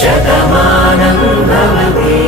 శతమానం భవతి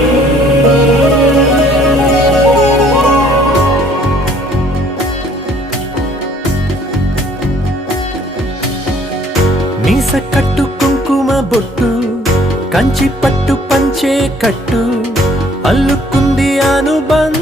మీస కట్టు కుంకుమ బొట్టు కంచి పట్టు పంచే కట్టు అల్లుకుంది అనుబంధం